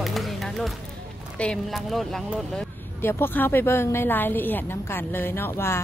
บอกอยู่นี่นะรถเต็มหลังรถหลังรถเลย เดี๋ยวพวกเขาไปเบิ่งในรายละเอียดนำกันเลยเนาะว่า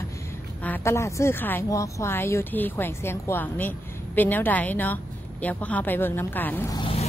อ่าตลาดซื้อขายงัวควายอยู่ที่แขวงเสียงขวางนี่เป็นแนวใดเนาะเดี๋ยวพวกเขาไปเบิ่งนำกัน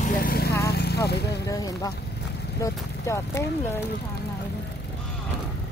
เดี๋ยวสิคะเข้าไปเบิ่งเด้อเห็นบ่รถจอดเต็มเลยอยู่ทางไหนนี่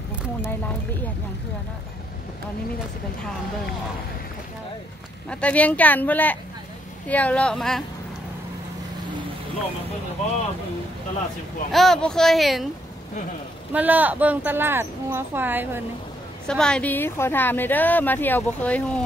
โอ้โหในรายละเอียดอย่างเทื่อเนาะตอนนี้มีแต่สิเป็นทางเบิ่งเขาเจ้ามาแต่เวียงจันทร์พุ่นแหละเที่ยวเลาะมาลองมาเพิ่งก็เพิ่ง ตลาดสิบขวงเออบ่เคยเห็น มาเลาะเบิ่งตลาดงัวควายเพิ่นนี่สบายดีขอถามเลยเด้อมาเที่ยวบ่เคยฮู้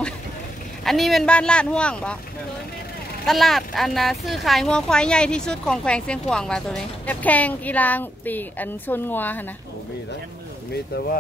อันนี้เป็นบ้านลาดห่วงบ่ตลาดอันน่ะซื้อขายงัวควายใหญ่ที่สุดของแขวงเสียงขวางบ่ตัวนี้แบบแข่งกีฬาตีอันชนงัวหั่นนะบ่มีนะมีแต่ว่า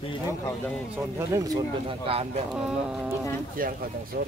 ปีนึงเขาจังสนเท่านึงสนเป็นทางการแบบนั้นเนาะบุญกินเที่ยงเขาจังสน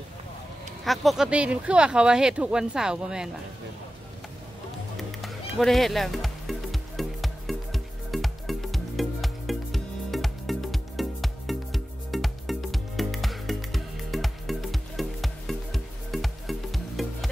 หักปกตินี่คือว่าเขาว่าเฮ็ดทุกวันเสาร์บ่แม่นบ่ บ่ได้เฮ็ดแล้ว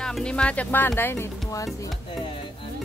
ดำนี่มาจากบ้านได้นี่ทัวสิแต่อันนี้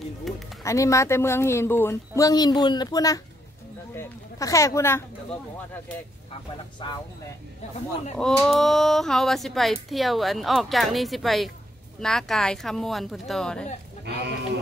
กินบูดอันนี้มาแต่เมืองหินบูน เมืองหินบูนพูดนะถ้าแขกถ้าแขกพูดนะแต่ว่าผมว่าถ้าแขกทางไปรักษานี่แหละขมวนโอ้เฮาว่าสิไปเที่ยวอันออกจากนี่สิไปนากายคำมวนพุ่นต่อเล ย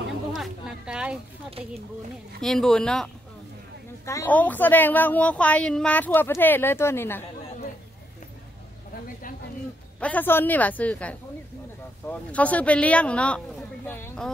ยังบ่ฮัดนากายเฮาแต่หินบูนเนี่ยนะหินบูนเนาะ นากายโอ้แสดงว่างัวควายอยืนมาทั่วประเทศเลยตัวนี้นะประชาชนนี่ว่าซื้อกันสนเขาซื้อไปเลี้ยงเนาะโอ้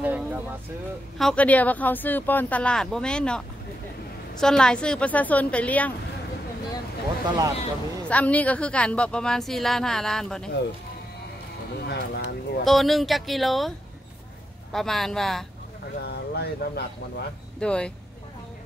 แขกก็มาซื้อเฮาก็เดียวว่าเขาซื้อป้อนตลาดบ่แม่นเนาะ ส่วนหลายซื้อประชาชนไปเลี้ยงหัวตลาดก็มีซ้ำนี่ก็คือกันบอกประมาณ4ล้าน5ล้านบ่เนี่ยเอออันนี้ห้าล้านรวมตัวหนึ่งจักกิโล ประมาณว่าถ้าจะไล่น้ำหนักมันวะ โดย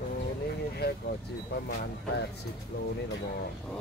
ตัวนี้มีแค่ก่อจีประมาณ 80 โลนี่ละบอโอ้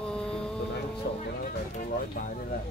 ตัวนั้นลูกโศกนะแต่ตัวร้อยปลายนี่แหละ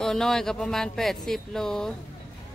ตัวน้อยก็ประมาณ 80 โล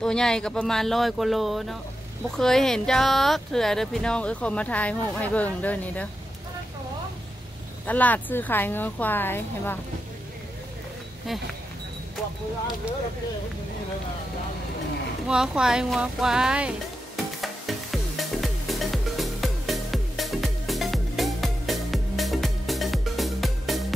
ตัวใหญ่ก็ประมาณร้อยกว่าโลเนาะบ่เคยเห็นจักเถื่อเด้อพี่น้องเอ้ยเขอมาถ่ายรูปให้เบิ่งเด้อนี่เด้อ ตลาดซื้อขายเงือควายเห็นป่ะนี่ งัวควายงัวควาย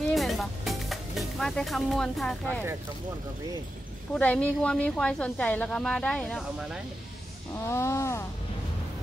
มีเหม็นปะมาแต่คำมวนท่าแค่แขกขมวนก็มีผู้ใดมีงัวมีควายสนใจแล้วก็มาได้เนาะเอามาไหนอ๋อ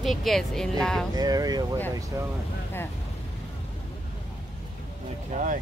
biggest in Lao area where they sell it ค่ะ okay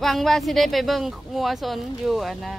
หวังว่าสิได้ไปเบิ่งงัวสนอยู่อะนะ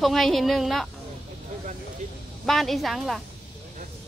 ทงให้หินหนึ่งเนาะบ้านอีสังล่ะ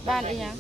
บ้านอีหยัง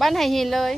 บ้านไห้หินเลย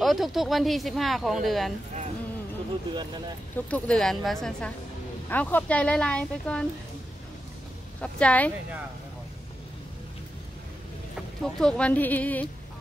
โอ้ทุกๆวันที่สิบห้าของเดือนอืมทุกๆเดือนนั่นแหละทุกๆเดือนว่าซั่นซะเอาขอบใจหลายๆไปก่อน ขอบใจ ทุกๆวันที่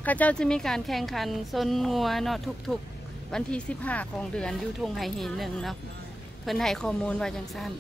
เข้าเจ้าจะมีการแข่งขันซนงัวเนาะทุกๆ วันที่สิบห้าของเดือนอยู่ทุ่งไห่หินหนึ่งเนาะเพิ่นให้ข้อมูลว่าจังสั้น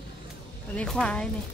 ตัวนี้ควายนี่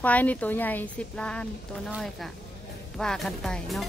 ควายนี่ตัวใหญ่สิบล้านตัวน้อยกะว่ากันไปเนาะ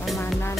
ประมาณนั้น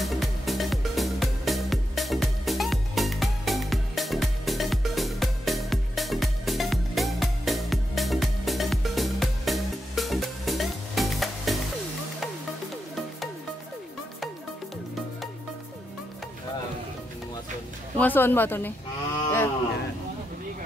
งัวสนงัวซนบ่ตัวนี้เออ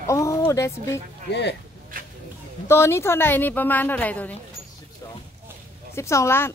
โอ้ that's big เย่ตัวนี้เท่าไหร่นี่ประมาณเท่าไหร่ตัวนี้สิบสองล้าน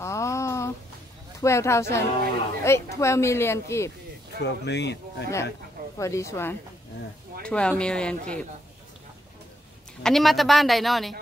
อ๋อ twelve thousand เอ้ย twelve million กีบ12 million Yeah, for this one 12 million กีบ อันนี้มาจากบ้านใดเนาะนี่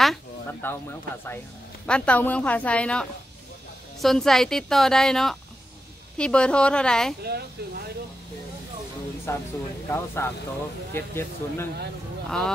ฮะ บ้านเตาเมืองผาไซบ้านเต่าเมืองผาไซเนาะ สนใจติดต่อได้เนาะ ที่เบอร์โทรเท่าไหร่030 93โต7701อ๋อ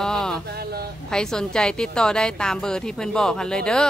ใครสนใจติดต่อได้ตามเบอร์ที่เพิ่นบอกกันเลยเด้อ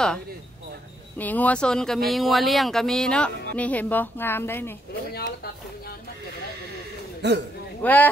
นี่งัวซนก็มีงัวเลี้ยงก็มีเนาะ นี่เห็นบ่งามได้นี่เว้ย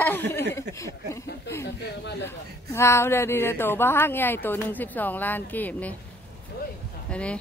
งามเลยดีเลยโตบ้ากใหญ่โตหนึ่งสิบสองล้านกีบนี่อันนี้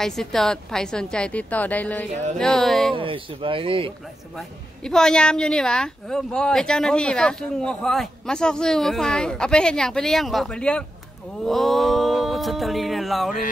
ใครสิเตอร์ใครสนใจติดต่อได้เลยเลยเอยสบายดีไหลสบายอีพ่อยามอยู่นี่วะเออบ่อยเป็นเจ้าหน้าที่ปะขมซื้องัวควายมาซอกซื้อมาควายเออเอาไปเห็นอย่างไปเลี้ยงบ่เอาไปเลี้ยงโอ้โอ้สตรีเนี่ยเราเนี่ย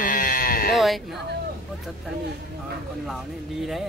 โดยเนาะโอ้สตรีเอาคนเราเนี่ยดีเลย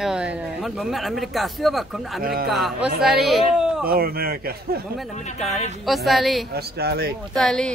โดยโดยมันบ่แม่นอเมริกาเสื้อว่าคนอเมริกาออสเตรเลียโอ้ More America บ่แม่นอเมริกาเลยดีออสเตรเลีย Australia ออสเตรเลีย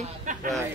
right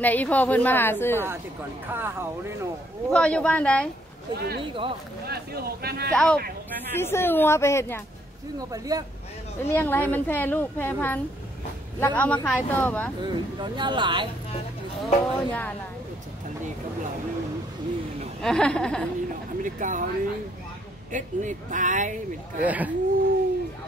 ในอีพ่อเพิ่นมาหาซื้อมาที่ก่อนค่าเห่าเลยเนาะโอีพ่ออยู่บ้านใดก็อยู่นี่ก็จะเอาสิซื้องัวไปเฮ็ดหยังซื้องัวไปเลี้ยงไปเลี้ยงอะไรให้มันแพร่ลูกแพร่พันธุ์แล้วก็เอามาขายต่อปะเออดอนยาหลายโอ้ยาหลายสตรีกับเรานี่มันนี่เนาะนี่เนาะอเมริกานี่เอ็ดนี่ ตายอเมริกา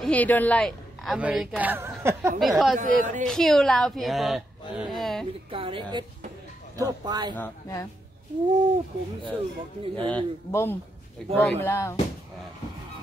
He don't like America because it kill our people เอออเมริกาเนี่ยเอ็ดทั่วไปนะอู้ผมซื้อบอกนี่นี่บ่มบ่มลาว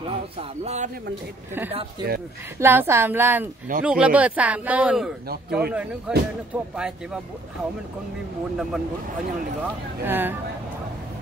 เราสามล้านนี่มันเอ็ดเป็นดับเต็มลาวสามล้าน ลูกระเบิดสามต้นจอหน่อยนึงค่อยเลยนึกทั่วไปแต่ว่าบุเขามันคนมีบุญแต่มันบุญเขายังเหลืออ่าอ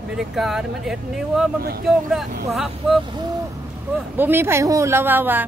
เมริกานี่มันเอ็ดนี่ว่ามันไปโจ้งได้กูหักเพิ่มหูเออบ่มีไผฮู้แล้วว่าว่า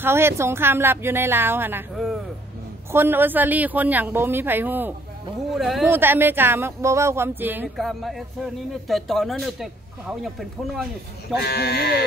เขาเฮ็ดสงครามลับอยู่ในลาวหั่นน่ะเออคนออสเตรเลียคนหยังบ่มีไผฮู้บ่หูได้ฮู้แต่อเมริกามันบ่เว้าความจริงอเมริกามาเอ็ดเซอร์นี่นี่แต่ตอนนั้นเนี่ยแต่เขายังเป็นผู้น้อยอยู่จอมภูนี่เลย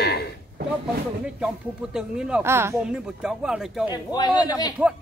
จอมปูตึงนี่จอมภูปูตึงนี่เนาะอ่าผมนี่บ่จอกว่าเลยเจ้าโอ้ยยังบ่ทวด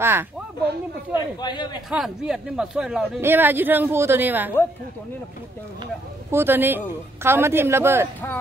ว่า โอ้ยผมนี่บ่ช่วยนี่ท่านเวียดนี่มาช่วยเรานี่นี่ว่าอยู่เทิงภูตัวนี้ว่าโอ้ยภูตัวนี้น่ะภูเจอนี่แหละ ภูตัวนี้เขามาทิ่มระเบิดทา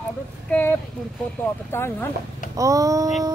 เอารถเก็บปืนโปรตอไปตั้งหันโอ้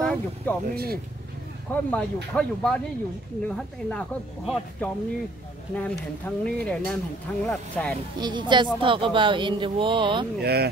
ตั้งอยู่จอมนี่นี่ค่อยมาอยู่ค่อยอยู่บ้านนี่อยู่เหนือฮัตไอนาค่อยฮอดจอมนี่แนมเห็นทางนี้เลยแนมเห็นทางลัดแสน You just talk about in the war yeah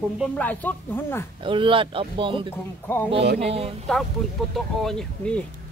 ขุมบ่มหลายสุดหุ่นน่ะ a lot of bomb ขุมคลองบ่มนี่นี่ตั้งปืนโปรตอนี่นี่อ๋อวัน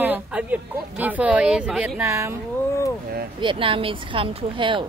นี้ไอเวียดโคตร Before is Vietnam โอ้ yeah เวียดนาม is come to help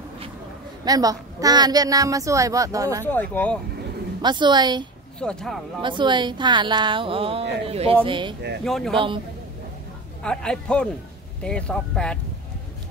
แม่นบ่ทหารเวียดนามมาช่วยบ่ตอนนั้นสวยก็มาช่วยสวยทางเรามาช่วยทหารลาวอ๋อบอม USA โยนอยู่บอมอันไอพ่นเตสอบแปด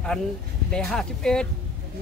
อันเดห้าสิบเอ็ด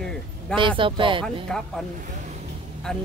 นี่เตสอบแปดหันกับอันอัน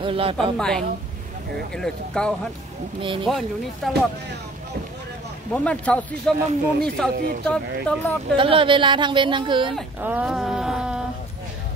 a lot ปั้ of นใหม่ bomb เออเอเลสิบเก้าหัน many พ่นอยู่นี่ตลอด บ่แมันเสาร์ที่ก็มันบ่มีเสาร์ที่ตลอดตลอดเลยตลอดเวลาทั้งเว้นทั้งคืนอ๋อ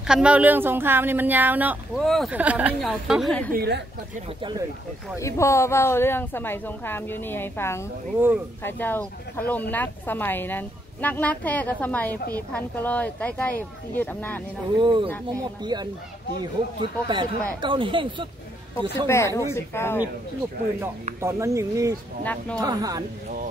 คันเว้าเรื่องสงครามนี่มันยาวเนาะโอ้สงครามนี่ยาวถึงนี่ดีแล้วประเทศเขาเจริญค่อยอีพอเว้าเรื่องสมัยสงครามอยู่นี่ให้ฟังๆโอ้ข้าเจ้าถล่มนักสมัยนั้นนักนักแท้กับสมัยปีพันก็ร้อยใกล้ๆที่ยึดอำนาจนี่เนาะโอ้นักมอแท้มอปีอันปีหกสิบแปดหกสิบแปดเก้านี่แห้งสุดหกสิบแปดอยู่หกสิบเก้าเท่าไหร่นี่มีลูกปืนเนาะตอนนั้นอย่างนี้นักหน่วทงหาร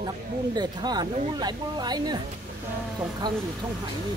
นักบุญเด็ดทหารนู้นหลายบุญหลายเนี่ยสงครามอยู่ท่องไหนี่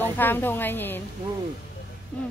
สงครามทงไงเห็นเอออืม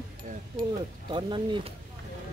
เออตอนนั้นนี่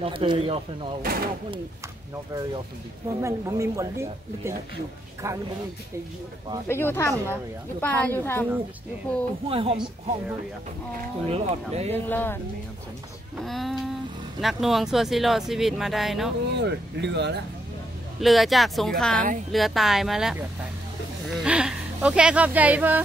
not very often I'll นอกคน not very often be บ่แม่นบ่มีบ่อนดิมีแต่อยู่ข้างนี่บ่มีมีแต่อยู่ไปอยู่ถ้ำเหรออยู่ป่าอยู่ถ้ำอยู่ภูห้วยหอมหอมอ๋อจนรอดเด้เรื่องรอดอ่านักหน่วงสัวสิรอดชีวิตมาได้เนาะเออเหลือแล้ว เรือจากสงคราม เรือตายเรือตายมาแล้วเหลือตายโอเคขอบใจเพื่อ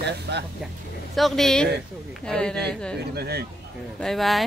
จ้ะโชคดีเออได้เลยบายบาย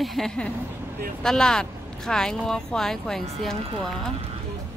ตลาดขายงัวควายแขวงเสียงขวา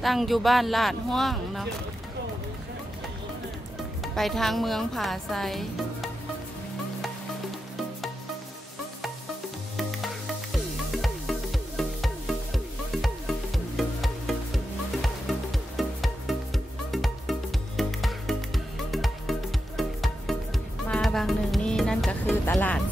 ตั้งอยู่บ้านลาดห้วงเนาะ ไปทางเมืองผาไซ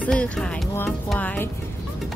ซื้อขายงัวควาย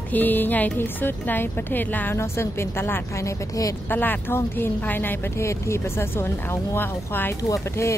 ที่ใหญ่ที่สุดในประเทศลาวเนาะซึ่งเป็นตลาดภายในประเทศ ตลาดท้องถิ่นภายในประเทศที่ประชาชนเอางัวเอาควายทั่วประเทศ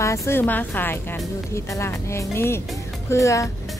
มาซื้อมาขายกันอยู่ที่ตลาดแห่งนี้ เพื่อ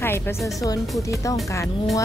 ให้ประชาชนผู้ที่ต้องการงัว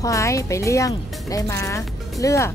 ควายไปเลี้ยงได้มาเลือก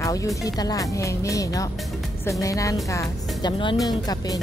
เอาอยู่ที่ตลาดแห่งนี้เนาะซึ่งในนั้นก็จำนวนหนึ่งก็เป็น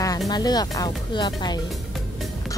การมาเลือกเอาเพื่อไป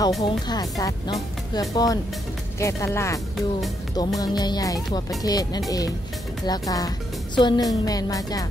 เขาโฮงขาสัตว์เนาะเพื่อป้อนแก่ตลาดอยู่ตัวเมืองใหญ่ๆ ทั่วประเทศนั่นเอง แล้วก็ส่วนหนึ่งแมนมาจาก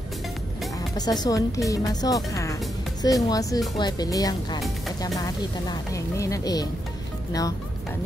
าประชาชนที่มาซอกหาซื้องัวซื้อควายไปเลี้ยงกัน ก็จะมาที่ตลาดแห่งนี้นั่นเองเนาะ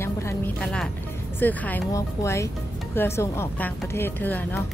ยังบุทันมีตลาดซื้อขายงัวควายเพื่อส่งออกต่างประเทศเธอเนาะ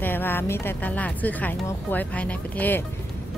แต่ว่ามีแต่ตลาดซื้อขายงัวควายภายในประเทศ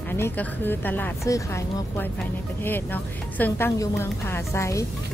อันนี้ก็คือตลาดซื้อขายงัวควายภายในประเทศเนาะซึ่งตั้งอยู่เมืองผาไซ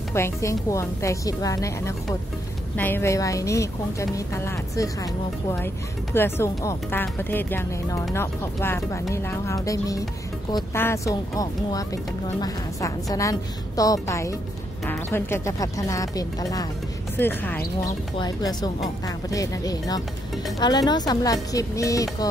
แขวงเซียงขวง แต่คิดว่าในอนาคตในวัยๆนี้คงจะมีตลาดซื้อขายงัวควายเพื่อส่งออกต่างประเทศอย่างแน่นอนเนาะเพราะว่าปัจจุบันนี้ลาวเฮาได้มีโควต้าส่งออกงัวเป็นจำนวนมหาศาลฉะนั้นต่อไปอาเพิ่นก็จะพัฒนาเป็นตลาดซื้อขายงัวควายเพื่อส่งออกต่างประเทศนั่นเองเนาะเอาละเนาะสำหรับคลิปนี้ก็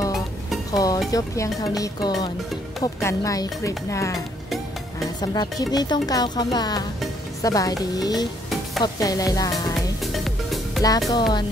ขอจบเพียงเท่านี้ก่อน พบกันใหม่คลิปหน้าสำหรับคลิปนี้ต้องกล่าวคำว่า สบายดี ขอบใจหลาย ๆ ลาก่อน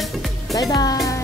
บ๊ายบาย